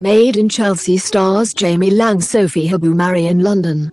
Made in Chelsea stars Jamie Laing Sophie Habboo marry in London.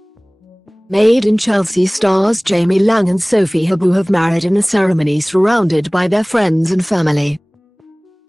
Made in Chelsea stars Jamie Laing and Sophie Habboo have married in a ceremony surrounded by their friends and family.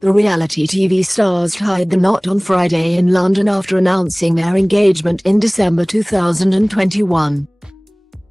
The reality TV stars tied the knot on Friday in London after announcing their engagement in December 2021.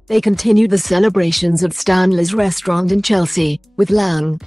They continued the celebrations at Stanley's restaurant in Chelsea, with Laing,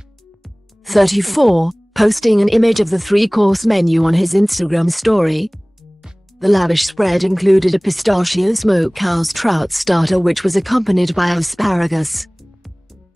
34, posting an image of the three-course menu on his Instagram story. The lavish spread included a pistachio smokehouse trout starter which was accompanied by asparagus,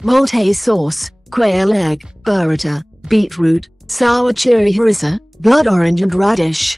Maltese sauce, quail egg, burrata, beetroot, sour cherry harissa, blood orange and radish.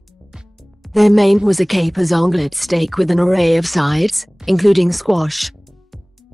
Their main was a capers omelette steak with an array of sides, including squash,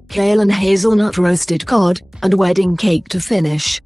kale and hazelnut roasted cod, and wedding cake to finish.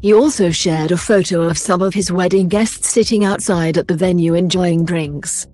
He also shared a photo of some of his wedding guests sitting outside at the venue enjoying drinks.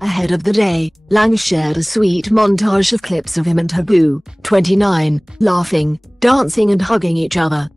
Ahead of the day, Laing shared a sweet montage of clips of him and Habboo, 29, laughing, dancing and hugging each other.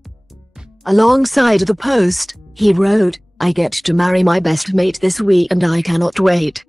Alongside the post, he wrote, I get to marry my best mate this week and I cannot wait.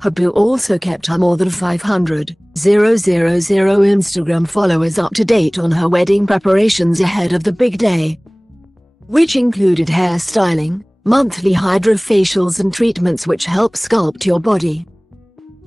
Habboo also kept her more than 500, 000 Instagram followers up to date on her wedding preparations ahead of the big day. Which included hairstyling, monthly hydrofacials and treatments which help sculpt your body.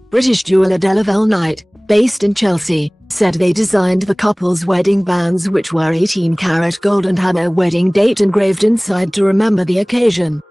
British jeweler Delaval Knight, based in Chelsea, said they designed the couple's wedding bands which were 18 karat gold and had their wedding date engraved inside to remember the occasion.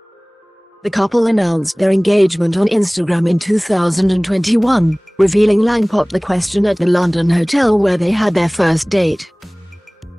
The couple announced their engagement on Instagram in 2021, revealing Laing popped the question at the London hotel where they had their first date.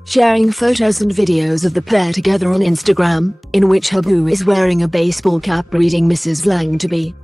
Sharing photos and videos of the pair together on Instagram, in which Habboo is wearing a baseball cap reading Mrs. Laing to be.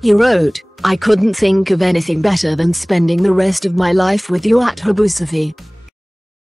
He wrote, I couldn't think of anything better than spending the rest of my life with you at Habboo Sophie.